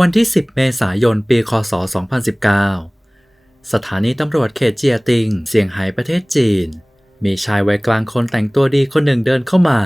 วันที่ 10 เมษายน ปี คศ 2019 สถานีตำรวจเขตเจียติงเซี่ยงไฮ้ประเทศจีน มีชายวัยกลางคนแต่งตัวดีคนหนึ่งเดินเข้ามา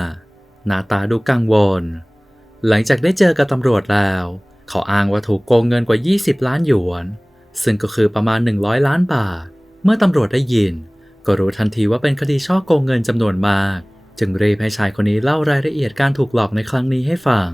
หน้าตาดูกังวล หลังจากได้เจอกับตำรวจแล้ว เขาอ้างว่าถูกโกงเงินกว่า 20 ล้านหยวน ซึ่งก็คือประมาณ 100 ล้านบาท เมื่อตำรวจได้ยิน ก็รู้ทันทีว่าเป็นคดีช่อโกงเงินจำนวนมาก จึงรีบให้ชายคนนี้เล่ารายละเอียดการถูกหลอกในครั้งนี้ให้ฟัง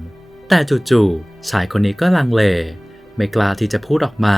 แต่จู่ๆชายคนนี้ก็ลังเล ไม่กล้าที่จะพูดออกมา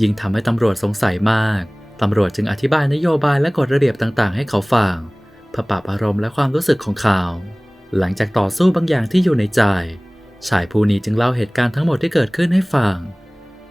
ยิ่งทำให้ตำรวจสงสัยมาก ตำรวจจึงอธิบายนโยบายและกฎระเบียบต่างๆ ให้เขาฟังเพื่อปรับอารมณ์และความรู้สึกของเขา หลังจากต่อสู้บางอย่างที่อยู่ในใจ ชายผู้นี้จึงเล่าเหตุการณ์ทั้งหมดที่เกิดขึ้นให้ฟัง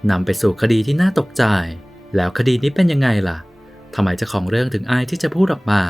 นำไปสู่คดีที่น่าตกใจ แล้วคดีนี้เป็นยังไงล่ะทำไมเจ้าของเรื่องถึงอายที่จะพูดออกมา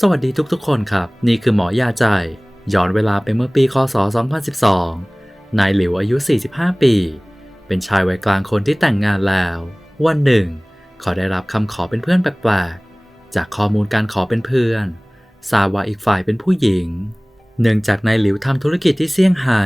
สวัสดีทุกๆ คนครับ นี่คือหมอยาใจ ย้อนเวลาไปเมื่อปีคศ 2012 นายหลิวอายุ 45 ปี เป็นชายวัยกลางคนที่แต่งงานแล้ว วันหนึ่ง เขาได้รับคำขอเป็นเพื่อนแปลกๆ จากข้อมูลการขอเป็นเพื่อนทราบว่าอีกฝ่ายเป็นผู้หญิง เนื่องจากนายหลิวทำธุรกิจที่เซี่ยงไฮ้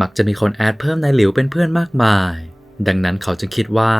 มักจะมีคนแอดเพิ่มนายหลิวเป็นเพื่อนมากมาย ดังนั้นเขาจึงคิดว่า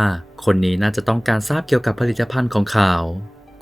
คนนี้น่าจะต้องการทราบเกี่ยวกับผลิตภัณฑ์ของเขา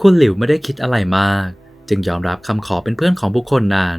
คุณหลิวไม่ได้คิดอะไรมาก จึงยอมรับคำขอเป็นเพื่อนของบุคคลนั้น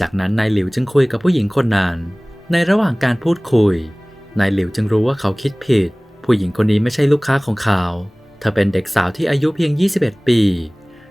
จากนั้นนายหลิวจึงคุยกับผู้หญิงคนนั้น ในระหว่างการพูดคุย นายหลิวจึงรู้ว่าเขาคิดผิด ผู้หญิงคนนี้ไม่ใช่ลูกค้าของเขา เธอเป็นเด็กสาวที่อายุเพียง 21 ปี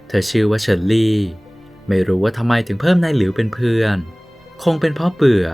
เธอชื่อว่าเฉินลี่ ไม่รู้ว่าทำไมถึงเพิ่มนายหลิวเป็นเพื่อน คงเป็นเพราะเบื่อ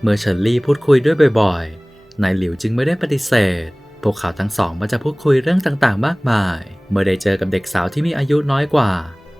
เมื่อเฉินลี่พูดคุยด้วยบ่อยๆ นายหลิวจึงไม่ได้ปฏิเสธ พวกเขาทั้งสองมันจะพูดคุยเรื่องต่างๆ มากมาย เมื่อได้เจอกับเด็กสาวที่มีอายุน้อยกว่า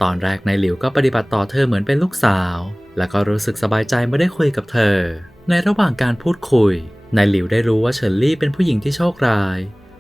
ตอนแรกนายหลิวก็ปฏิบัติต่อเธอเหมือนเป็นลูกสาว แล้วก็รู้สึกสบายใจเมื่อได้คุยกับเธอ ในระหว่างการพูดคุย นายหลิวได้รู้ว่าเฉินลี่เป็นผู้หญิงที่โชคร้าย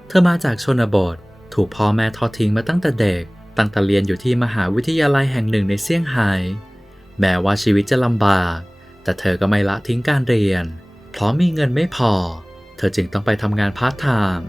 เธอมาจากชนบท ถูกพ่อแม่ทอดทิ้งมาตั้งแต่เด็ก ตั้งแต่เรียนอยู่ที่มหาวิทยาลัยแห่งหนึ่งในเซี่ยงไฮ้แม้ว่าชีวิตจะลำบาก แต่เธอก็ไม่ละทิ้งการเรียน เพราะมีเงินไม่พอ เธอจึงต้องไปทำงานพาร์ทไทม์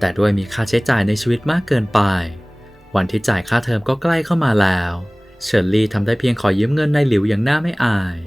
แต่ด้วยมีค่าใช้จ่ายในชีวิตมากเกินไป วันที่จ่ายค่าเทอมก็ใกล้เข้ามาแล้ว เชอร์รี่ทำได้เพียงขอยืมเงินนายหลิวอย่างน่าไม่อาย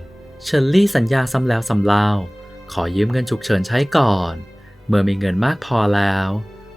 เชอร์รี่สัญญาซ้ำแล้วซ้ำเล่า ขอยืมเงินฉุกเฉินใช้ก่อน เมื่อมีเงินมากพอแล้ว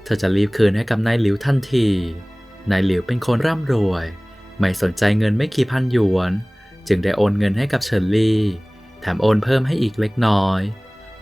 เธอจะรีบคืนให้กับนายหลิวทันที นายหลิวเป็นคนร่ำรวย ไม่สนใจเงินไม่กี่พันหยวน จึงได้โอนเงินให้กับเชอร์รี่ แถมโอนเพิ่มให้อีกเล็กน้อย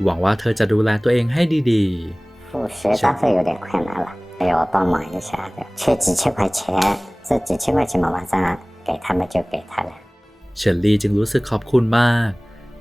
หวังว่าเธอจะดูแลตัวเองให้ดีๆ 复学杂费有点困难了，还要帮忙一下的，缺几千块钱，这几千块钱嘛，晚上 เก๋ทันมาเจอเก๋ทันเชลลี่จึงรู้สึกขอบคุณมาก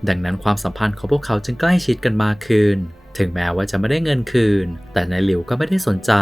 ดังนั้นความสัมพันธ์ของพวกเขาจึงใกล้ชิดกันมากขึ้น ถึงแม้ว่าจะไม่ได้เงินคืน แต่นายหลิวก็ไม่ได้สนใจ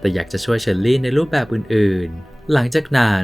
แต่อยากจะช่วยเชลลี่ในรูปแบบอื่นๆ หลังจากนั้น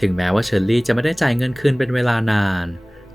ถึงแม้ว่าเชอร์รี่จะไม่ได้จ่ายเงินคืนเป็นเวลานาน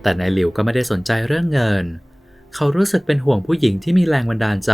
แต่นายหลิวก็ไม่ได้สนใจเรื่องเงิน เขารู้สึกเป็นห่วงผู้หญิงที่มีแรงบันดาลใจ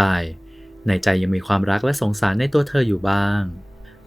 ในใจยังมีความรักและสงสารในตัวเธออยู่บ้าง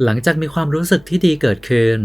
หลังจากมีความรู้สึกที่ดีเกิดขึ้น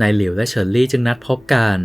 นายหลิวและเฉินลี่จึงนัดพบกัน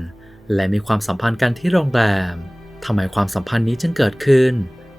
และมีความสัมพันธ์กันที่โรงแรมทำไมความสัมพันธ์นี้จึงเกิดขึ้น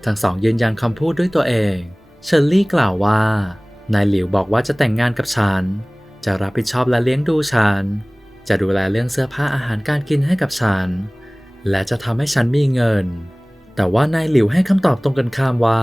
ทั้งสองยืนยันคำพูดด้วยตัวเองเฉินลี่กล่าวว่า นายหลิวบอกว่าจะแต่งงานกับฉัน จะรับผิดชอบและเลี้ยงดูฉัน จะดูแลเรื่องเสื้อผ้าอาหารการกินให้กับฉัน และจะทำให้ฉันมีเงิน แต่ว่านายหลิวให้คำตอบตรงกันข้ามว่า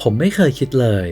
ผมไม่เคยคิดเลย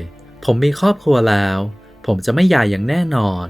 ผมมีครอบครัวแล้ว ผมจะไม่หย่าอย่างแน่นอน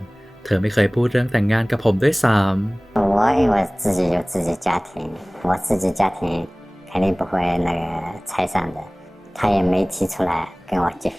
เธอไม่เคยพูดเรื่องแต่งงานกับผมด้วยซ้ำ 我因为自己有自己家庭，我自己家庭肯定不会那个拆散的，他也没提出来跟我结婚。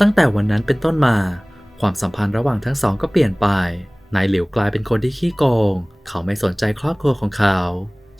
ตั้งแต่วันนั้นเป็นต้นมา ความสัมพันธ์ระหว่างทั้งสองก็เปลี่ยนไป นายหลิวกลายเป็นคนที่ขี้โกง เขาไม่สนใจครอบครัวของเขา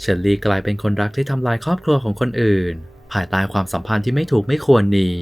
เชอร์รี่กลายเป็นคนรักที่ทำลายครอบครัวของคนอื่น ภายใต้ความสัมพันธ์ที่ไม่ถูกไม่ควรนี้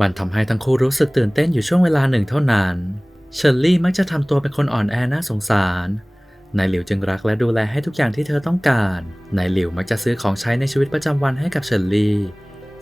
มันทำให้ทั้งคู่รู้สึกตื่นเต้นอยู่ช่วงเวลาหนึ่งเท่านั้น เชอร์รี่มักจะทำตัวเป็นคนอ่อนแอน่าสงสาร นายหลิวจึงรักและดูแลให้ทุกอย่างที่เธอต้องการ นายหลิวมักจะซื้อของใช้ในชีวิตประจำวันให้กับเชอร์รี่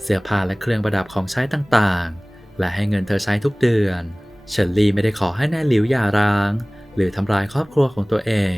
เสื้อผ้าและเครื่องประดับของใช้ต่างๆ และให้เงินเธอใช้ทุกเดือน เชอร์รี่ไม่ได้ขอให้นายหลิวหย่าร้าง หรือทำลายครอบครัวของตัวเอง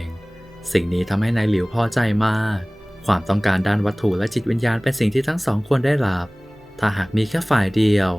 สิ่งนี้ทำให้นายหลิวพอใจมาก ความต้องการด้านวัตถุและจิตวิญญาณเป็นสิ่งที่ทั้งสองควรได้รับ ถ้าหากมีแค่ฝ่ายเดียว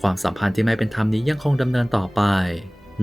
ความสัมพันธ์ที่ไม่เป็นธรรมนี้ยังคงดำเนินต่อไป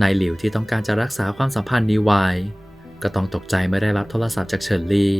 นายหลิวที่ต้องการจะรักษาความสัมพันธ์นี้ไว้ ก็ต้องตกใจเมื่อได้รับโทรศัพท์จากเฉินลี่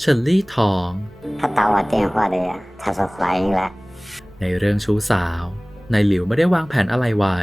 เฉินลี่ท้องสัยนี่แหละในเรื่องชู้สาวนายหลิวไม่ได้วางแผนอะไรไว้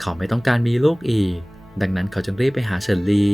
เขาไม่ต้องการมีลูกอีก ดังนั้นเขาจึงรีบไปหาเฉินลี่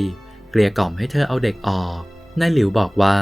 เกลี้ยกล่อมให้เธอเอาเด็กออกนายหลิวบอกว่า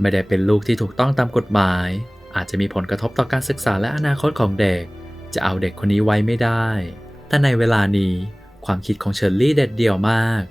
ไม่ได้เป็นลูกที่ถูกต้องตามกฎหมาย อาจจะมีผลกระทบต่อการศึกษาและอนาคตของเด็ก จะเอาเด็กคนนี้ไว้ไม่ได้ แต่ในเวลานี้ ความคิดของเชอร์รี่เด็ดเดี่ยวมาก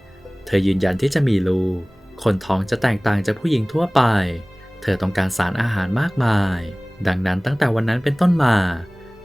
เธอยืนยันที่จะมีลูก คนท้องจะแตกต่างจากผู้หญิงทั่วไป เธอต้องการสารอาหารมากมาย ดังนั้นตั้งแต่วันนั้นเป็นต้นมา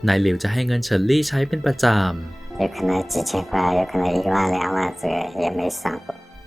นายหลิวจะให้เงินเชอร์รี่ใช้เป็นประจำ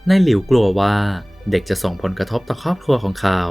นายหลิวกลัวว่าเด็กจะส่งผลกระทบต่อครอบครัวของเขา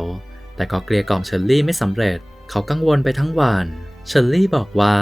แต่ก็เกลี้ยกล่อมเชอร์รี่ไม่สำเร็จ เขากังวลไปทั้งวัน เชอร์รี่บอกว่า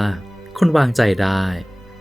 คุณวางใจได้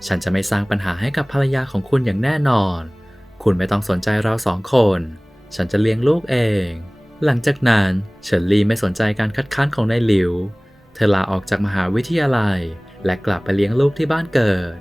ฉันจะไม่สร้างปัญหาให้กับภรรยาของคุณอย่างแน่นอน คุณไม่ต้องสนใจเราสองคน ฉันจะเลี้ยงลูกเอง หลังจากนั้นเฉินลีไม่สนใจการคัดค้านของนายหลิว เธอลาออกจากมหาวิทยาลัย และกลับไปเลี้ยงลูกที่บ้านเกิด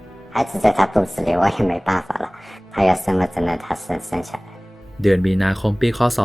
เดือนมีนาคมปีคศ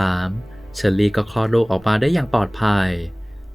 2013เฉินลี่ก็คลอดลูกออกมาได้อย่างปลอดภัย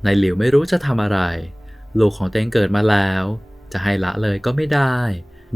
นายหลิวไม่รู้จะทำอะไร ลูกของเตงเกิดมาแล้ว จะให้ละเลยก็ไม่ได้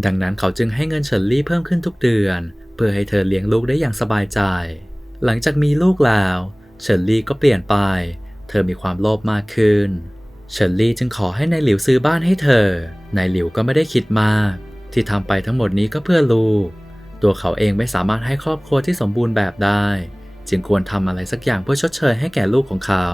ดังนั้นเขาจึงให้เงินเชอร์รี่เพิ่มขึ้นทุกเดือน เพื่อให้เธอเลี้ยงลูกได้อย่างสบายใจ หลังจากมีลูกแล้วเชอร์รี่ก็เปลี่ยนไป เธอมีความโลภมากขึ้นเชอร์รี่จึงขอให้นายหลิวซื้อบ้านให้เธอนายหลิวก็ไม่ได้คิดมาก ที่ทำไปทั้งหมดนี้ก็เพื่อลูก ตัวเขาเองไม่สามารถให้ครอบครัวที่สมบูรณ์แบบได้ จึงควรทำอะไรสักอย่างเพื่อชดเชยให้แก่ลูกของเขา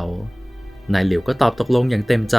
นายหลิวก็ตอบตกลงอย่างเต็มใจ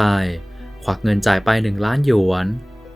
วักเงินจ่ายไป1ล้านหยวน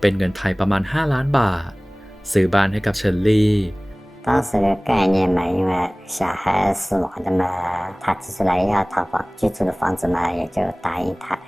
เป็นเงินไทยประมาณ 5 ล้านบาท ซื้อบ้านให้กับเชอร์รี่ 当时的概念嘛，因为小孩是我的嘛，他提出来要套房，居住的房子嘛，也就答应他了。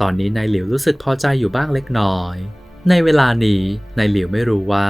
ตอนนี้นายหลิวรู้สึกพอใจอยู่บ้างเล็กน้อย ในเวลานี้นายหลิวไม่รู้ว่า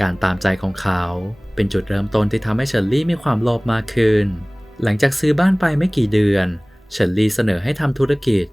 การตามใจของเขา เป็นจุดเริ่มต้นที่ทำให้เชอร์รี่มีความโลภมากขึ้น หลังจากซื้อบ้านไปไม่กี่เดือน เชอร์รี่เสนอให้ทำธุรกิจ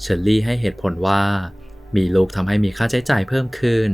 เชลลี่ให้เหตุผลว่า มีลูกทำให้มีค่าใช้จ่ายเพิ่มขึ้น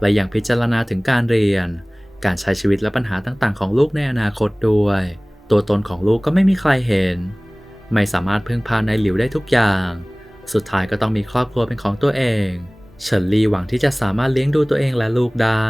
และยังพิจารณาถึงการเรียน การใช้ชีวิตและปัญหาต่างๆ ของลูกในอนาคตด้วย ตัวตนของลูกก็ไม่มีใครเห็น ไม่สามารถพึ่งพาในหลิวได้ทุกอย่าง สุดท้ายก็ต้องมีครอบครัวเป็นของตัวเองเชลลี่หวังที่จะสามารถเลี้ยงดูตัวเองและลูกได้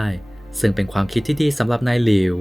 ซึ่งเป็นความคิดที่ดีสำหรับนายหลิว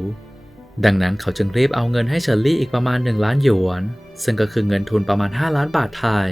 ดังนั้นเขาจึงรีบเอาเงินให้เชอร์ลี่อีกประมาณ 1 ล้านหยวน ซึ่งก็คือเงินทุนประมาณ 5 ล้านบาทไทย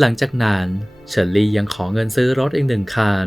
หลังจากนั้นเชอร์ลี่ยังขอเงินซื้อรถอีกหนึ่งคัน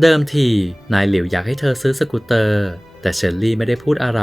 เดิมทีนายหลิวอยากให้เธอซื้อสกูตเตอร์ แต่เชอร์ลี่ไม่ได้พูดอะไร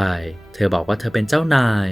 เธอบอกว่าเธอเป็นเจ้านาย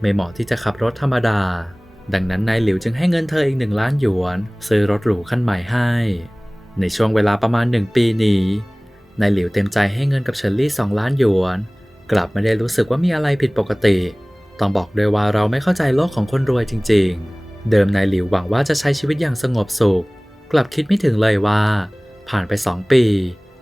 ไม่เหมาะที่จะขับรถธรรมดา ดังนั้นนายหลิวจึงให้เงินเธออีกหนึ่งล้านหยวน ซื้อรถหรูคันใหม่ให้ ในช่วงเวลาประมาณหนึ่งปีนี้ นายหลิวเต็มใจให้เงินกับเชอร์รี่สองล้านหยวน กลับไม่ได้รู้สึกว่ามีอะไรผิดปกติ ต้องบอกด้วยว่าเราไม่เข้าใจโลกของคนรวยจริง ๆ เดิมนายหลิวหวังว่าจะใช้ชีวิตอย่างสงบสุข กลับคิดไม่ถึงเลยว่า ผ่านไปสองปี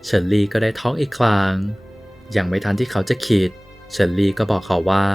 เชอร์รี่ก็ได้ท้องอีกครั้ง ยังไม่ทันที่เขาจะคิด เชอร์รี่ก็บอกเขาว่า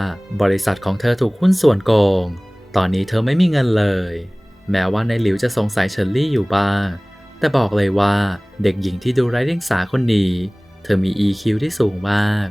บริษัทของเธอถูกหุ้นส่วนโกง ตอนนี้เธอไม่มีเงินเลย แม้ว่านายหลิวจะสงสัยเชอร์รี่อยู่บ้าง แต่บอกเลยว่าเด็กหญิงที่ดูไร้เดียงสาคนนี้ เธอมี EQ ที่สูงมาก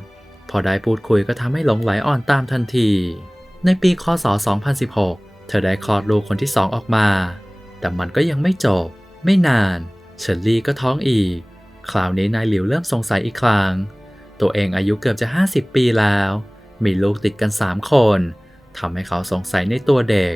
พอได้พูดคุยก็ทำให้หลงไหลอ่อนตามทันที ในปีคศ 2016 เธอได้คลอดลูกคนที่สองออกมา แต่มันก็ยังไม่จบ ไม่นาน เชอร์รี่ก็ท้องอีก คราวนี้นายหลิวเริ่มสงสัยอีกครั้ง ตัวเองอายุเกือบจะ 50 ปีแล้ว มีลูกติดกัน 3 คนทำให้เขาสงสัยในตัวเด็ก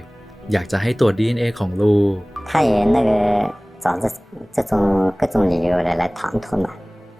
อยากจะให้ตรวจ DNA ของลูกให้เห็น那找这这种各种理由来来唐突嘛，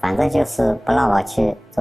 反正就是不让我去做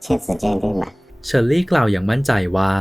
亲子鉴定嘛。 เชอร์รี่กล่าวอย่างมั่นใจว่า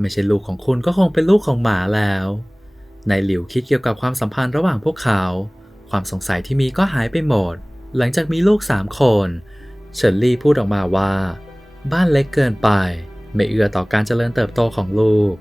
ไม่ใช่ลูกของคุณก็คงเป็นลูกของหมาแล้วนายหลิวคิดเกี่ยวกับความสัมพันธ์ระหว่างพวกเขา ความสงสัยที่มีก็หายไปหมด หลังจากมีลูกสามคน เชอร์รี่พูดออกมาว่า บ้านเล็กเกินไป ไม่เอื้อต่อการเจริญเติบโตของลูก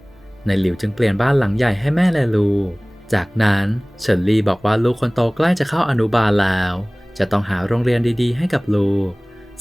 นายหลิวจึงเปลี่ยนบ้านหลังใหญ่ให้แม่และลูก จากนั้นเชอร์รี่บอกว่าลูกคนโตใกล้จะเข้าอนุบาลแล้ว จะต้องหาโรงเรียนดีๆ ให้กับลูก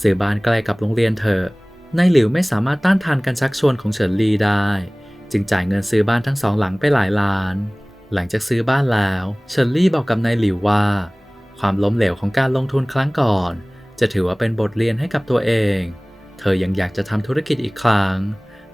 ซื้อบ้านใกล้กับโรงเรียนเถอะนายหลิวไม่สามารถต้านทานการชักชวนของเฉินลีได้ จึงจ่ายเงินซื้อบ้านทั้งสองหลังไปหลายล้าน หลังจากซื้อบ้านแล้วเฉินลี่บอกกับนายหลิวว่า ความล้มเหลวของการลงทุนครั้งก่อน จะถือว่าเป็นบทเรียนให้กับตัวเอง เธอยังอยากจะทำธุรกิจอีกครั้ง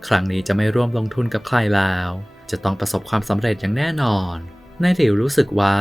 ครั้งนี้จะไม่ร่วมลงทุนกับใครแล้ว จะต้องประสบความสำเร็จอย่างแน่นอน นายหลิวรู้สึกว่า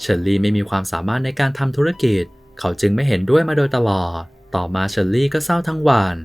เฉินลี่ไม่มีความสามารถในการทำธุรกิจ เขาจึงไม่เห็นด้วยมาโดยตลอด ต่อมาเฉินลี่ก็เศร้าทั้งวัน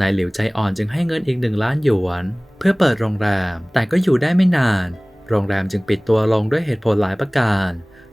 นายหลิวใจอ่อนจึงให้เงินอีกหนึ่งล้านหยวน เพื่อเปิดโรงแรม แต่ก็อยู่ได้ไม่นาน โรงแรมจึงปิดตัวลงด้วยเหตุผลหลายประการ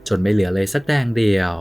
จนไม่เหลือเลยสักแดงเดียว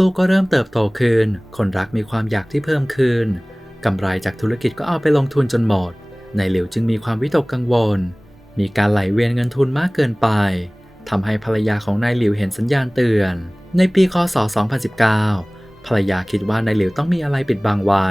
ลูกๆก็เริ่มเติบโตขึ้น คนรักมีความอยากที่เพิ่มขึ้นกำไรจากธุรกิจก็เอาไปลงทุนจนหมดนายหลิวจึงมีความวิตกกังวล มีการไหลเวียนเงินทุนมากเกินไป ทำให้ภรรยาของนายหลิวเห็นสัญญาณเตือน ในปีคศ 2019 ภรรยาคิดว่านายหลิวต้องมีอะไรปิดบังไว้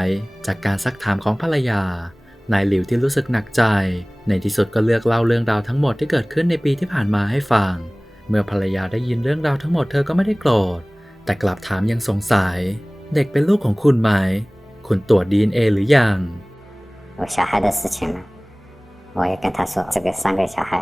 จากการซักถามของภรรยา นายหลิวที่รู้สึกหนักใจ ในที่สุดก็เลือกเล่าเรื่องราวทั้งหมดที่เกิดขึ้นในปีที่ผ่านมาให้ฟัง เมื่อภรรยาได้ยินเรื่องราวทั้งหมดเธอก็ไม่ได้โกรธ แต่กลับถามยังสงสัย เด็กเป็นลูกของคุณไหม คุณตรวจ DNA หรือยัง 我小孩的事情呢，我也跟他说，这个三个小孩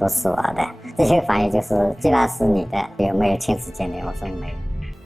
都是我的。这些反应就是，既然是你的，有没有亲子鉴定？我说没有。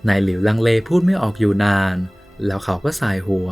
นายหลิวลังเลพูดไม่ออกอยู่นาน แล้วเขาก็สายหัว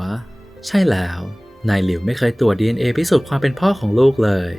ใช่แล้ว นายหลิวไม่เคยตรวจ DNA พิสูจน์ความเป็นพ่อของลูกเลย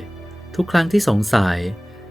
ทุกครั้งที่สงสัย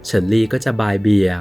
เฉินลี่ก็จะบายเบียง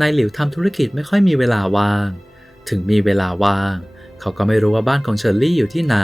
นายหลิวทำธุรกิจไม่ค่อยมีเวลาว่าง ถึงมีเวลาว่าง เขาก็ไม่รู้ว่าบ้านของเฉินลี่อยู่ที่ไหน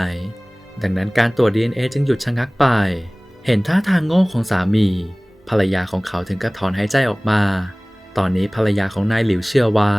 ดังนั้นการตรวจ DNA จึงหยุดชะงักไป เห็นท่าทางโง่ของสามี ภรรยาของเขาถึงกับถอนหายใจออกมา ตอนนี้ภรรยาของนายหลิวเชื่อว่า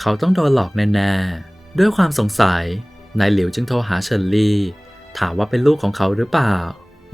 เขาต้องโดนหลอกแน่ๆ ด้วยความสงสัย นายหลิวจึงโทรหาเฉินลี่ ถามว่าเป็นลูกของเขาหรือเปล่า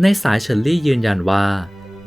ในสายเฉินลี่ยืนยันว่า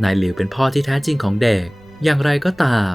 นายหลิวเป็นพ่อที่แท้จริงของเด็ก อย่างไรก็ตาม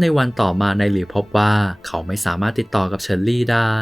ในวันต่อมานายหลิวพบว่าเขาไม่สามารถติดต่อกับเฉินลี่ได้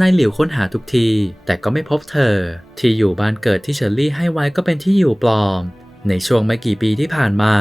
นายหลิวค้นหาทุกที แต่ก็ไม่พบเธอ ที่อยู่บ้านเกิดที่เฉินลี่ให้ไว้ก็เป็นที่อยู่ปลอม ในช่วงไม่กี่ปีที่ผ่านมา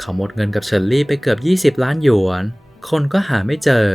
เขาหมดเงินกับเฉินลี่ไปเกือบ 20 ล้านหยวน คนก็หาไม่เจอ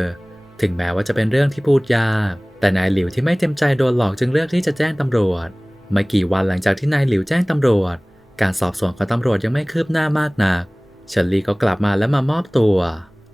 ถึงแม้ว่าจะเป็นเรื่องที่พูดยาก แต่นายหลิวที่ไม่เต็มใจโดนหลอกจึงเลือกที่จะแจ้งตำรวจ ไม่กี่วันหลังจากที่นายหลิวแจ้งตำรวจ การสอบสวนของตำรวจยังไม่คืบหน้ามากนักเฉินลี่ก็กลับมาและมามอบตัว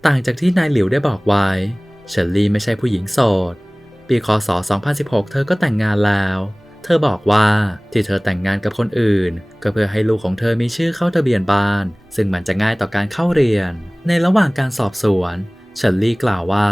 ต่างจากที่นายหลิวได้บอกไว้เฉินลี่ไม่ใช่ผู้หญิงโสด ปีคศ 2016 เธอก็แต่งงานแล้ว เธอบอกว่าที่เธอแต่งงานกับคนอื่น ก็เพื่อให้ลูกของเธอมีชื่อเข้าทะเบียนบ้าน ซึ่งมันจะง่ายต่อการเข้าเรียน ในระหว่างการสอบสวน เฉินลี่กล่าวว่า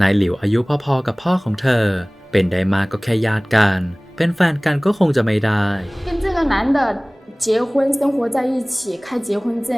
นายหลิวอายุพอๆกับพ่อของเธอ เป็นได้มากก็แค่ญาติกัน เป็นแฟนกันก็คงจะไม่ได้ 跟这个男的结婚生活在一起，开结婚证，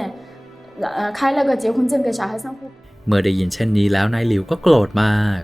呃，开那个结婚证给小孩上户。 เมื่อได้ยินเช่นนี้แล้วนายหลิวก็โกรธมาก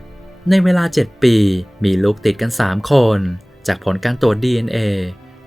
ในเวลา 7 ปี มีลูกติดกัน 3 คน จากผลการตรวจ DNA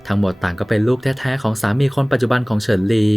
ทั้งหมดต่างก็เป็นลูกแท้ๆของสามีคนปัจจุบันของเฉินลี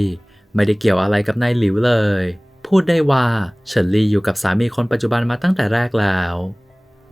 ไม่ได้เกี่ยวอะไรกับนายหลิวเลย พูดได้ว่าเฉินลีอยู่กับสามีคนปัจจุบันมาตั้งแต่แรกแล้ว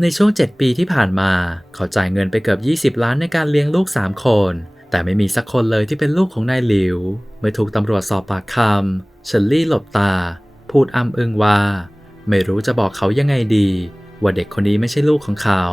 ในช่วง 7 ปีที่ผ่านมาเขาจ่ายเงินไปเกือบ 20 ล้านในการเลี้ยงลูก 3 คน แต่ไม่มีสักคนเลยที่เป็นลูกของนายหลิว เมื่อถูกตำรวจสอบปากคำเฉินลี่หลบตา พูดอ้ำอึงว่า ไม่รู้จะบอกเขายังไงดี ว่าเด็กคนนี้ไม่ใช่ลูกของเขา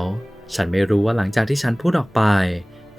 ฉันไม่รู้ว่าหลังจากที่ฉันพูดออกไป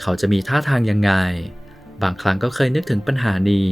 เขาจะมีท่าทางยังไง บางครั้งก็เคยนึกถึงปัญหานี้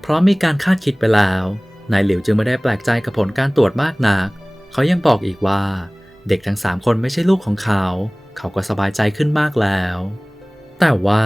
เพราะมีการคาดคิดไปแล้ว นายหลิวจึงไม่ได้แปลกใจกับผลการตรวจมากนัก เขายังบอกอีกว่า เด็กทั้งสามคนไม่ใช่ลูกของเขา เขาก็สบายใจขึ้นมากแล้ว แต่ว่า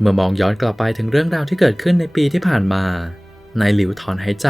เมื่อมองย้อนกลับไปถึงเรื่องราวที่เกิดขึ้นในปีที่ผ่านมา นายหลิวถอนหายใจ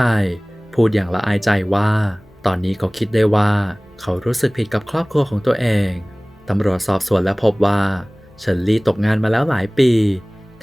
พูดอย่างละอายใจว่า ตอนนี้เขาคิดได้ว่า เขารู้สึกผิดกับครอบครัวของตัวเอง ตำรวจสอบสวนและพบว่าเฉินลี่ตกงานมาแล้วหลายปี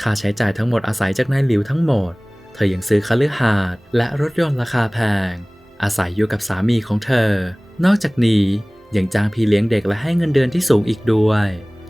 ค่าใช้จ่ายทั้งหมดอาศัยจากนายหลิวทั้งหมด เธอยังซื้อคฤหาสน์และรถยนต์ราคาแพง อาศัยอยู่กับสามีของเธอ นอกจากนี้ยังจ้างพี่เลี้ยงเด็กและให้เงินเดือนที่สูงอีกด้วย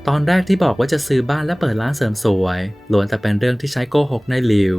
ตอนแรกที่บอกว่าจะซื้อบ้านและเปิดร้านเสริมสวยล้วนแต่เป็นเรื่องที่ใช้โกหกนายหลิว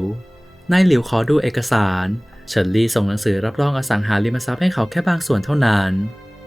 นายหลิวขอดูเอกสารเฉินลี่ส่งหนังสือรับรองอสังหาริมทรัพย์ให้เขาแค่บางส่วนเท่านั้น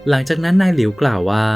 หลังจากนั้นนายหลิวกล่าวว่า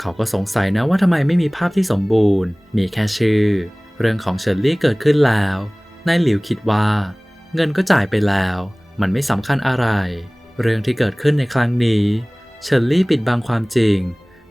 เขาก็สงสัยนะว่าทำไมไม่มีภาพที่สมบูรณ์ มีแค่ชื่อ เรื่องของเฉินลี่เกิดขึ้นแล้วนายหลิวคิดว่า เงินก็จ่ายไปแล้ว มันไม่สำคัญอะไร เรื่องที่เกิดขึ้นในครั้งนี้ เฉินลี่ปิดบังความจริง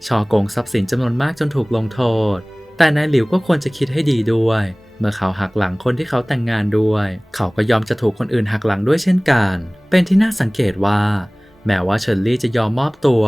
ช่อโกงทรัพย์สินจำนวนมากจนถูกลงโทษ แต่นายหลิวก็ควรจะคิดให้ดีด้วย เมื่อเขาหักหลังคนที่เขาแต่งงานด้วย เขาก็ยอมจะถูกคนอื่นหักหลังด้วยเช่นกัน เป็นที่น่าสังเกตว่า แม้ว่าเฉินลี่จะยอมมอบตัว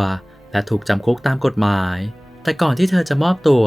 และถูกจำคุกตามกฎหมาย แต่ก่อนที่เธอจะมอบตัว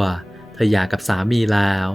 เธอหย่ากับสามีแล้ว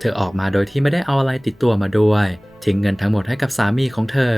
เธอออกมาโดยที่ไม่ได้เอาอะไรติดตัวมาด้วยทิ้งเงินทั้งหมดให้กับสามีของเธอ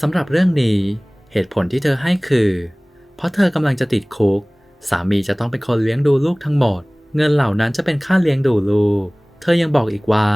สำหรับเรื่องนี้ เหตุผลที่เธอให้คือ เพราะเธอกำลังจะติดคุก สามีจะต้องเป็นคนเลี้ยงดูลูกทั้งหมด เงินเหล่านั้นจะเป็นค่าเลี้ยงดูลูก เธอยังบอกอีกว่า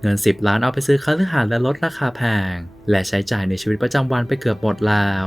เงิน 10 ล้านเอาไปซื้อคฤหาสน์และลดราคาแพง และใช้จ่ายในชีวิตประจำวันไปเกือบหมดแล้ว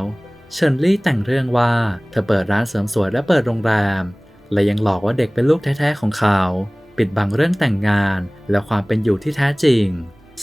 เฉินลี่แต่งเรื่องว่าเธอเปิดร้านเสริมสวยและเปิดโรงแรม และยังหลอกว่าเด็กเป็นลูกแท้ๆของเขา ปิดบังเรื่องแต่งงานและความเป็นอยู่ที่แท้จริง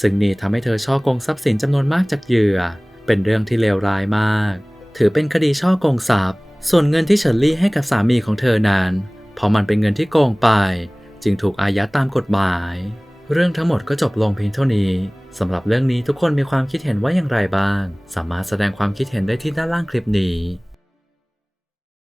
ซึ่งนี่ทำให้เธอช่อโกงทรัพย์สินจำนวนมากจากเหยื่อ เป็นเรื่องที่เลวร้ายมาก ถือเป็นคดีช่อโกงทรัพย์ ส่วนเงินที่เฉินลี่ให้กับสามีของเธอนั้น เพราะมันเป็นเงินที่โกงไป จึงถูกอายัดตามกฎหมาย เรื่องทั้งหมดก็จบลงเพียงเท่านี้ สำหรับเรื่องนี้ทุกคนมีความคิดเห็นว่าอย่างไรบ้าง สามารถแสดงความคิดเห็นได้ที่ด้านล่างคลิปนี้